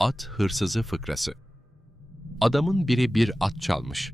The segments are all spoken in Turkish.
At hırsızı fıkrası. Adamın biri bir at çalmış.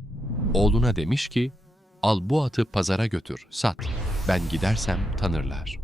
Oğluna demiş ki, al bu atı pazara götür, sat. Ben gidersem tanırlar.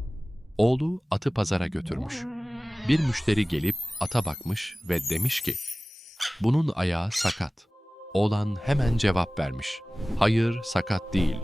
Oğlu atı pazara götürmüş. Bir müşteri gelip ata bakmış ve demiş ki, bunun ayağı sakat. Oğlan hemen cevap vermiş. Hayır, sakat değil.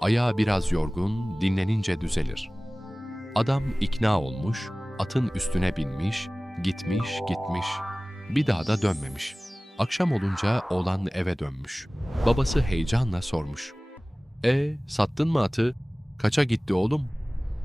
Ayağı biraz yorgun, dinlenince düzelir. Adam ikna olmuş, atın üstüne binmiş, gitmiş, gitmiş. Bir daha da dönmemiş. Akşam olunca oğlan eve dönmüş. Babası heyecanla sormuş. E, sattın mı atı? Kaça gitti oğlum?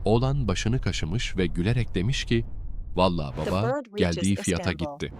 Oğlan başını kaşımış ve gülerek demiş ki, Vallahi The baba geldiği fiyata gitti.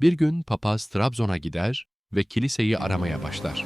Bir gün papaz Trabzon'a gider ve kiliseyi aramaya başlar.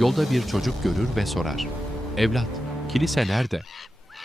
Yolda bir çocuk görür ve sorar. Evlat, kilise nerede?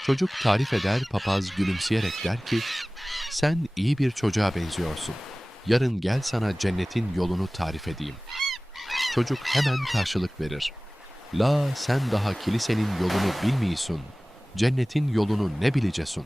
Çocuk tarif eder, papaz gülümseyerek der ki, sen iyi bir çocuğa benziyorsun. Yarın gel sana cennetin yolunu tarif edeyim. Çocuk hemen karşılık verir. La sen daha kilisenin yolunu bilmiyorsun. Cennetin yolunu ne bileceksin?